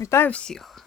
Вітаю всіх!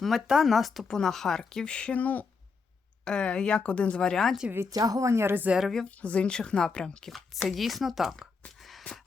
Мета наступу на Харківщину е, як один з варіантів відтягування резервів з інших напрямків. Це дійсно так.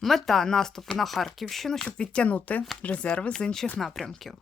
Мета наступу на Харківщину, щоб відтягнути резерви з інших напрямків.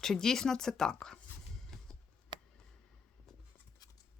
Чи дійсно це так?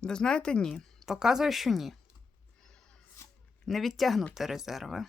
Ви знаєте, ні. Показує, що ні. Не відтягнути резерви.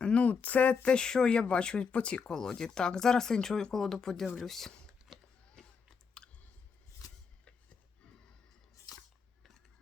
Ну, це те, що я бачу по цій колоді. Так, зараз іншу колоду подивлюсь.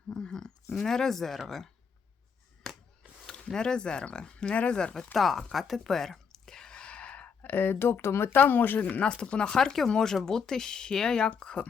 Угу. Не резерви. Не резерви. Не резерви. Так, а тепер. Е, Тобто мета може наступу на Харків може бути ще як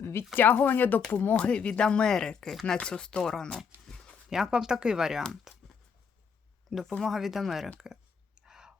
відтягування допомоги від Америки на цю сторону. Як вам такий варіант? Допомога від Америки.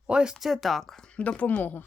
Ось це так. Допомогу.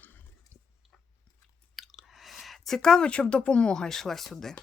Цікаво, щоб допомога йшла сюди.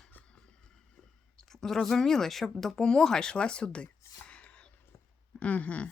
Зрозуміли, щоб допомога йшла сюди. Угу.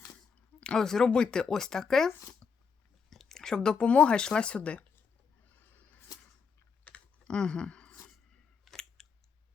Ось робити ось таке, щоб допомога йшла сюди. Угу.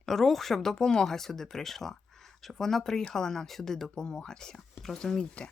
Рух, щоб допомога сюди прийшла. Щоб вона приїхала нам сюди допомога вся. Розумієте?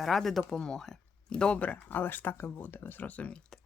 Заради допомоги. Добре, але ж так і буде, ви зрозумієте.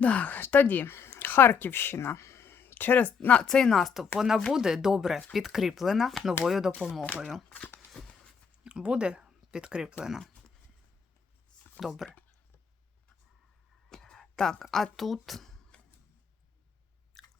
Так, тоді Харківщина. Через на, цей наступ вона буде добре підкріплена новою допомогою. Буде підкріплена. Добре. Так, а тут.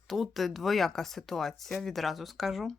Тут двояка ситуація, відразу скажу.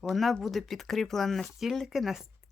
Вона буде підкріплена настільки,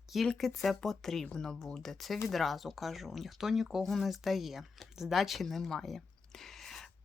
наскільки це потрібно буде. Це відразу кажу. Ніхто нікого не здає. Здачі немає.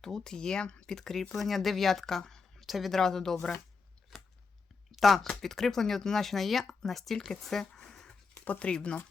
Тут є підкріплення. Дев'ятка. Це відразу добре. Так, підкріплення однозначно є, настільки це потрібно.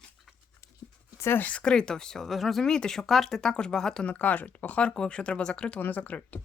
Це ж скрито все. Ви ж розумієте, що карти також багато не кажуть. По Харкову, якщо треба закрити, вони закриють.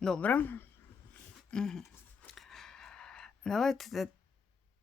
Добре. Угу. Давайте.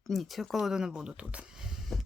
Ні, цю колоду не буду тут.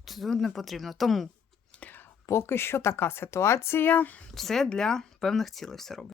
Тут не потрібно. Тому поки що така ситуація. Все для певних цілей все робить.